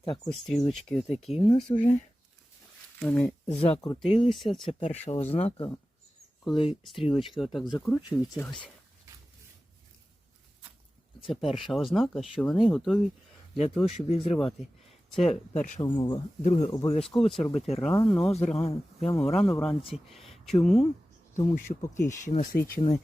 Так, ось стрілочки отакі в нас вже. Вони закрутилися. Це перша ознака, коли стрілочки отак закручуються ось. Це перша ознака, що вони готові для того, щоб їх зривати. Це перша умова. Друге, обов'язково це робити рано, зран- прямо рано вранці. Чому? Тому що поки ще насичене,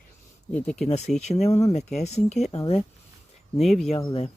таке насичене воно, м'якесеньке, але не в'яле.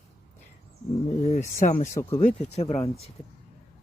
Е, Саме соковите це вранці.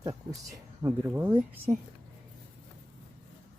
Так, ось обірвали всі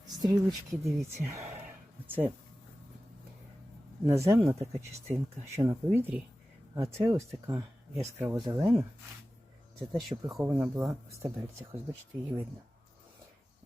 стрілочки, дивіться. Це наземна така частинка, що на повітрі, а це ось така яскраво зелена. Це те, що прихована була в стебельцях. Ось бачите, її видно.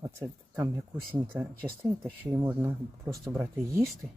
Оце така м'якусінька частинка, що її можна просто брати і їсти.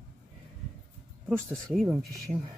Просто слівом чи чим.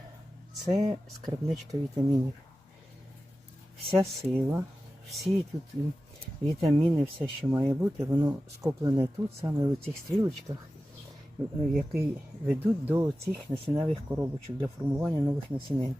Це скарбничка вітамінів. Вся сила, всі тут вітаміни, все, що має бути, воно скоплене тут, саме у цих стрілочках, е, які ведуть до цих насінневих коробочок для формування нових насінин.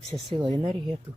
Вся сила, енергія тут.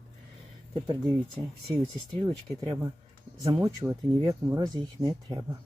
Тепер дивіться, всі ці стрілочки треба замочувати, ні в якому разі їх не треба.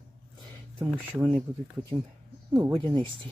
Тому що вони будуть потім ну, водянисті.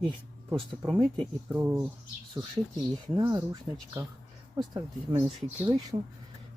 Їх просто промити і просушити їх на рушничках. Ось так десь в мене скільки вийшло.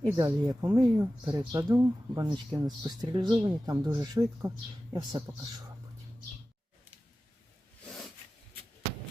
І далі я помию, перекладу. Баночки у нас постерилізовані, там дуже швидко. Я все покажу вам потім.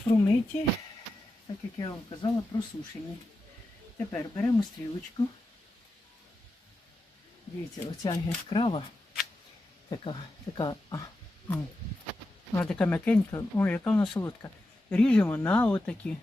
Промиті, так як я вам казала, просушені. Тепер беремо стрілочку. Дивіться, оця яскрава, така, така, а, м, вона така м'якенька, ой, яка вона солодка. Ріжемо на отакі.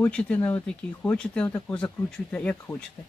Хочете на отакі, хочете отако закручуйте, як хочете.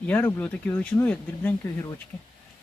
Я роблю таку величину, як дрібненькі огірочки.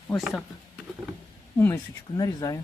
Ось так. У мисочку нарізаю.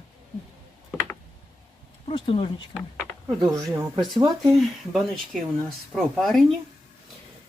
Просто ножничками. Продовжуємо працювати. Баночки у нас пропарені.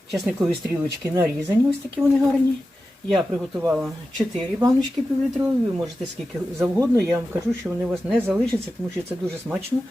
Часникові стрілочки нарізані, ось такі вони гарні. Я приготувала 4 баночки півлітрові, ви можете скільки завгодно. Я вам кажу, що вони у вас не залишаться, тому що це дуже смачно.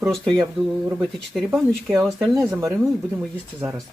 Просто я буду робити 4 баночки, а остальне замариную і будемо їсти зараз.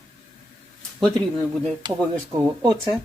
Потрібно буде обов'язково оцет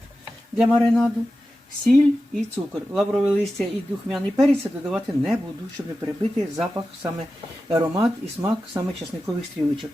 для маринаду, сіль і цукор. Лаврове листя і духмяний перець я додавати не буду, щоб не перебити запах, саме аромат і смак саме часникових стрілочок.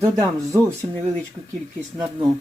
Додам зовсім невеличку кількість на дно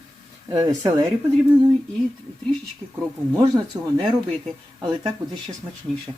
е, селері подрібненої і трішечки кропу. Можна цього не робити, але так буде ще смачніше.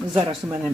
Зараз у мене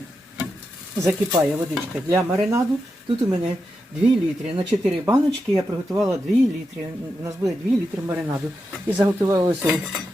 закипає водичка для маринаду. Тут у мене 2 літри. На 4 баночки я приготувала 2 літри. У нас буде 2 літри маринаду. І заготувала ось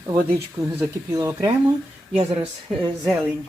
водичку, закипіла окремо. Я зараз е, зелень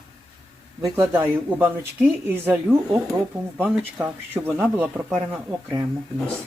викладаю у баночки і залю окропом в баночках, щоб вона була пропарена окремо. Ось,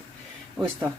ось так.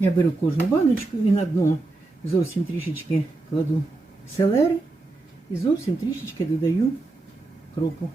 Я беру кожну баночку і на дно зовсім трішечки кладу селери і зовсім трішечки додаю кропу.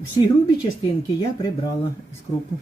Всі грубі частинки я прибрала з кропу.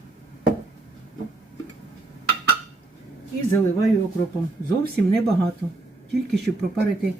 І заливаю окропом. Зовсім небагато, тільки щоб пропарити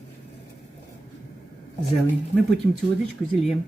зелень. Ми потім цю водичку зільємо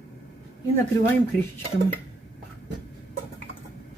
і накриваємо кришечками.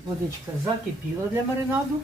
Водичка закипіла для маринаду.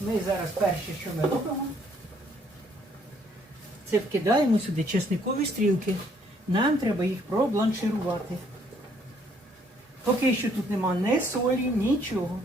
Ми зараз перше, що ми робимо, це вкидаємо сюди чесникові стрілки. Нам треба їх пробланширувати. Поки що тут нема ні солі, нічого.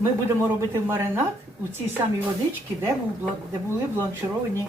Ми будемо робити маринад у цій самій водичці, де, був, де були бланшировані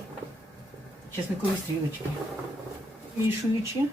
чесникові стрілочки. Мішуючи,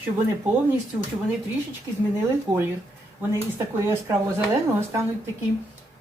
щоб вони повністю, щоб вони трішечки змінили колір. Вони із такого яскраво зеленого стануть такі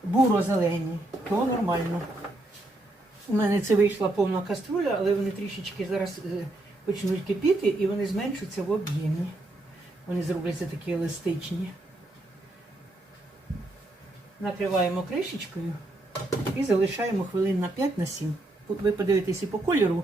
буро-зелені. То нормально. У мене це вийшла повна каструля, але вони трішечки зараз е, почнуть кипіти і вони зменшуються в об'ємі. Вони зробляться такі еластичні. Накриваємо кришечкою і залишаємо хвилин на 5 на 7. Ви подивитесь і по кольору,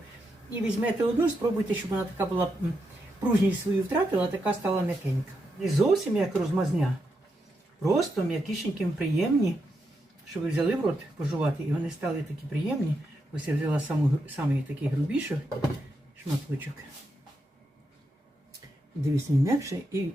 і візьмете одну, спробуйте, щоб вона така була пружність свою втратила, така стала м'якенька. Не зовсім як розмазня. Просто м'якішеньким приємні, що ви взяли в рот пожувати, і вони стали такі приємні. Ось я взяла саму, самий такий грубіший шматочок. Дивіться, він м'якше і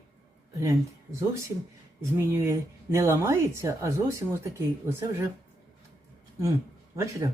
гляньте, зовсім змінює, не ламається, а зовсім ось такий. Оце вже м, Бачите?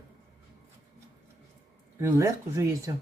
Він легко жується.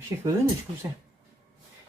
Ще хвилиночку все.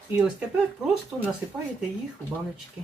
І ось тепер просто насипаєте їх у баночки.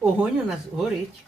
Огонь у нас горить.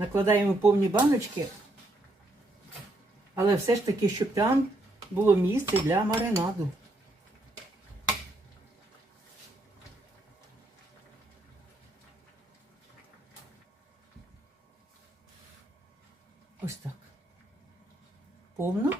Накладаємо повні баночки, але все ж таки, щоб там було місце для маринаду. Ось так. Повно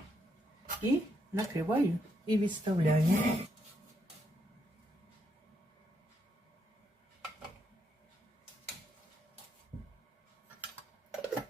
і накриваю і відставляю.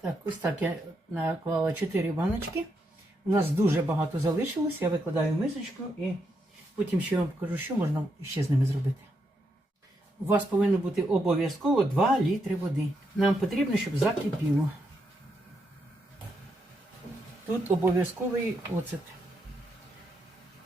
Так, ось так я наклала 4 баночки. У нас дуже багато залишилось. Я викладаю мисочку і потім ще вам покажу, що можна ще з ними зробити. У вас повинно бути обов'язково 2 літри води. Нам потрібно, щоб закипіло. Тут обов'язковий оцет.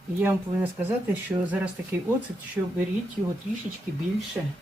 Я вам повинна сказати, що зараз такий оцет, що беріть його трішечки більше,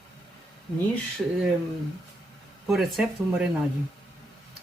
ніж ем, по рецепту в маринаді.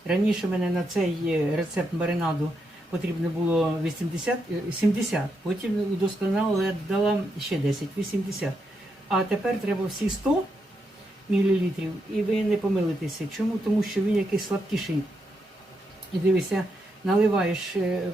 Раніше мене на цей е, рецепт маринаду потрібно було 80, е, 70, потім удосконалила, я додала ще 10, 80. А тепер треба всі 100 мл, і ви не помилитеся. Чому? Тому що він якийсь слабкіший. І дивися, наливаєш е,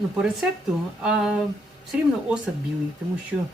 ну, по рецепту, а все рівно осад білий, тому що е,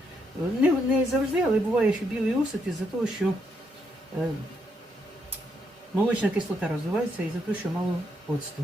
не, не завжди, але буває, що білий осад із-за того, що е, молочна кислота розвивається із-за того, що мало оцту.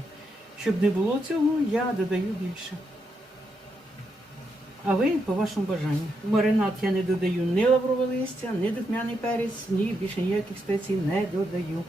Щоб не було цього, я додаю більше. А ви по вашому бажанню. Маринад я не додаю ні лаврове листя, ні духмяний перець, ні більше ніяких спецій не додаю.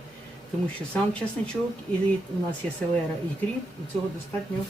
Тому що сам чесничок, і у нас є селера і кріп, і цього достатньо.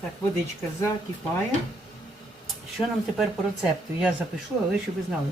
Так, водичка закипає. Що нам тепер по рецепту? Я запишу, але щоб ви знали.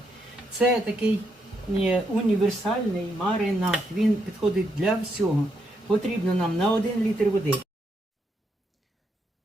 Це такий е, універсальний маринад. Він підходить для всього. Потрібно нам на 1 літр води.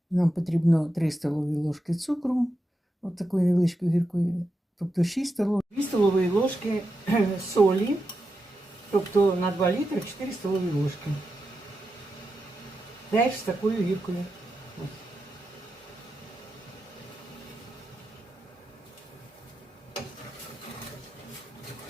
Нам потрібно 3 столові ложки цукру, от такої невеличкої гіркої, тобто 6 столових, 2 столові ложки солі, тобто на 2 літри 4 столові ложки. Теж з такою гіркою. Ось.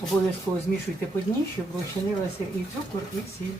Обов'язково змішуйте по дні, щоб розчинилася і цукор, і сіль.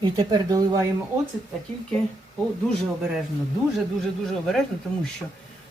І тепер доливаємо оцет, а тільки о, дуже обережно. Дуже, дуже, дуже обережно, тому що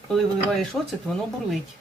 коли виливаєш оцет, воно бурлить,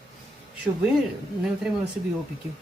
щоб ви не отримали собі опіків.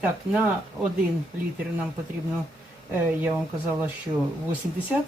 Так, на 1 літр нам потрібно, е, я вам казала, що 80,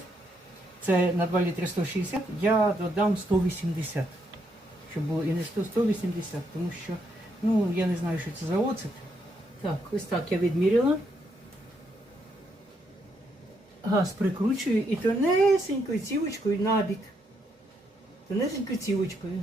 це на 2 літри 160, я додам 180, щоб було і не 100, 180, тому що, ну, я не знаю, що це за оцет. Так, ось так я відміряла. Газ прикручую і тонесенькою цівочкою набік. Тонесенькою цівочкою.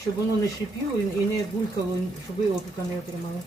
Щоб воно не шипіло і не булькало, щоб ви опіка не отримали.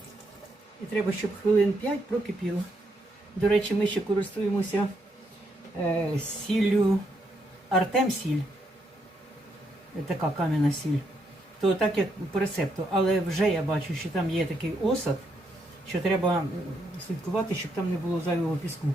І треба, щоб хвилин 5 прокипіло. До речі, ми ще користуємося е, сіллю Артем сіль. Така кам'яна сіль. То так як по рецепту. Але вже я бачу, що там є такий осад, що треба слідкувати, щоб там не було зайвого піску.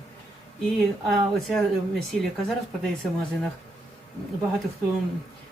І а оця е, сіль, яка зараз подається в магазинах, багато хто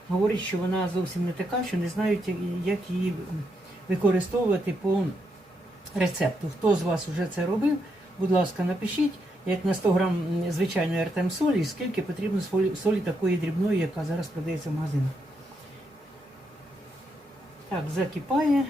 говорить, що вона зовсім не така, що не знають, як її використовувати по рецепту. Хто з вас вже це робив, будь ласка, напишіть, як на 100 грам звичайної артем солі, скільки потрібно солі такої дрібної, яка зараз продається в магазинах. Так, закипає.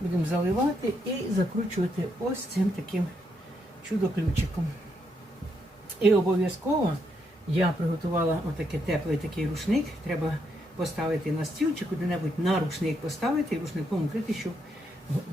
Будемо заливати і закручувати ось цим таким чудо-ключиком. І обов'язково я приготувала отакий теплий такий рушник. Треба поставити на стіл чи куди-небудь на рушник поставити і рушником укрити, щоб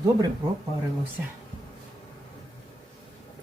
добре пропарилося.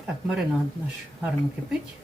Так, маринад наш гарно кипить.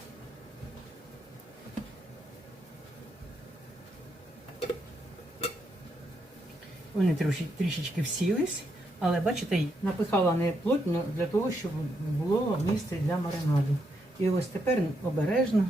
Вони трішечки всілись, але бачите, напихала не плотно для того, щоб було місце для маринаду. І ось тепер обережно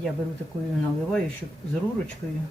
я беру такою наливаю, щоб з рурочкою.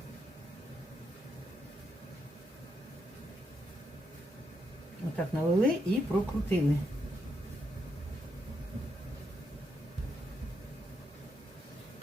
Отак налили і прокрутили.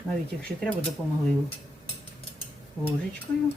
Навіть якщо треба, допомогли ложечкою.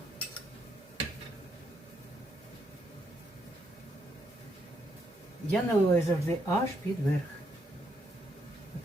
Я наливаю завжди аж під верх.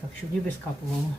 Так, щоб ніби скапувало.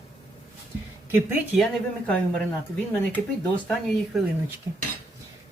Кипить, я не вимикаю маринад. Він мене кипить до останньої хвилиночки.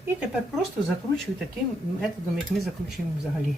І тепер просто закручую таким методом, як ми закручуємо взагалі.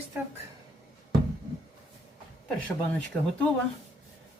Ось так. Перша баночка готова.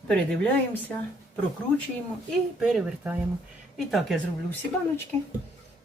Передивляємося, прокручуємо і перевертаємо. І так я зроблю всі баночки.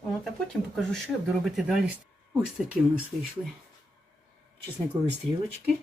От, а потім покажу, що я буду робити далі. Ось такі в нас вийшли чесникові стрілочки.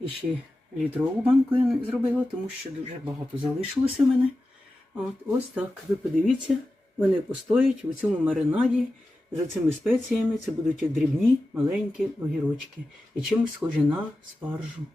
І ще літрову банку я зробила, тому що дуже багато залишилося в мене. От, ось так. Ви подивіться, вони постоять у цьому маринаді за цими спеціями. Це будуть дрібні маленькі огірочки. І чимось схожі на спаржу.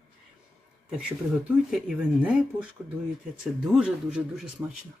Так що приготуйте і ви не пошкодуєте. Це дуже-дуже дуже смачно.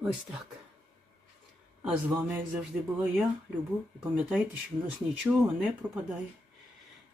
Ось так. А з вами, як завжди, була я, Любов. І пам'ятайте, що в нас нічого не пропадає.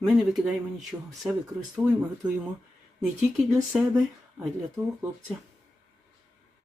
Ми не викидаємо нічого. Все використовуємо, готуємо не тільки для себе, а й для того хлопця.